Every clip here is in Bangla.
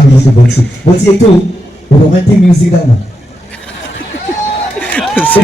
আমি কিছু বলছি? বলছি একটু রোমান্টিক মিউজিক দাও না।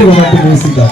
রোমান্টিক মিউজিক দাও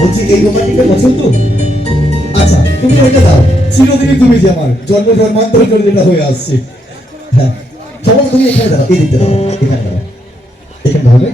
বলছি, এই রোমান্টিকটা পছন্দ? আচ্ছা তুমি ওইটা দাও। চিরদিনই তুমি যে আমার জন্ম জন্মান্তর করে যেটা হয়ে আসছে। হ্যাঁ সমস্ত তুমি এখানে দাও এই দিকটা দাও এখানে দাও এখানে হবে?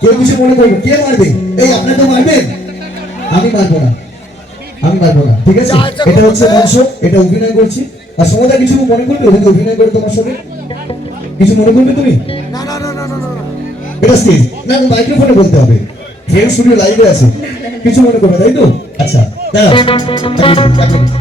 কেউ কিছু মনে করবে কে মারবে? এই আপনার তো মারবেন? আমি মারবো না। আমি পারব না ঠিক আছে? এটা হচ্ছে মঞ্চ এটা অভিনয় করছি। আর সময় কিছু মনে করবে? ওদিকে অভিনয় করে তোমার সঙ্গে। কিছু মনে করবে তুমি? এটা স্টেজ না মাইক্রোফোনে বলতে হবে। ফ্রেন্ড স্টুডিও লাইভে আছে। কিছু মনে করবে তাই তো? আচ্ছা মিনিট।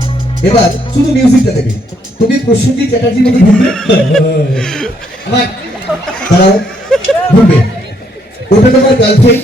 এবার শুধু মিউজিকটা দেবে তুমি প্রসেনজিৎ চ্যাটার্জি নাকি ঘুরবে আমার দাঁড়াও। ঘুরবে ওটা তোমার গার্লফ্রেন্ড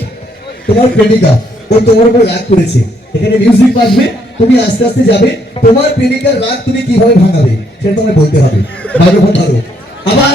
তোমার প্রেমিকা। ও তোমার উপর রাগ করেছে। এখানে মিউজিক বাজবে, তুমি আস্তে আস্তে যাবে। তোমার প্রেমিকার রাগ তুমি কীভাবে ভাঙাবে, সেটা তোমাকে বলতে হবে। ভালো ধরো। আবার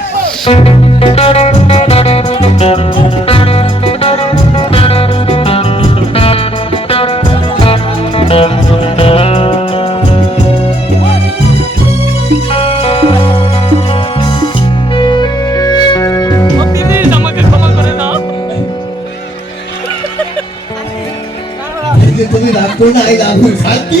যে তুমি রাগ করো না এই রাগ হয়ে শান্তি।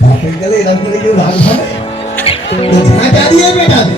বাপের গেলে এরকম করে কেউ রাগ হবে? ঝাঁটা দিয়ে মেটাবে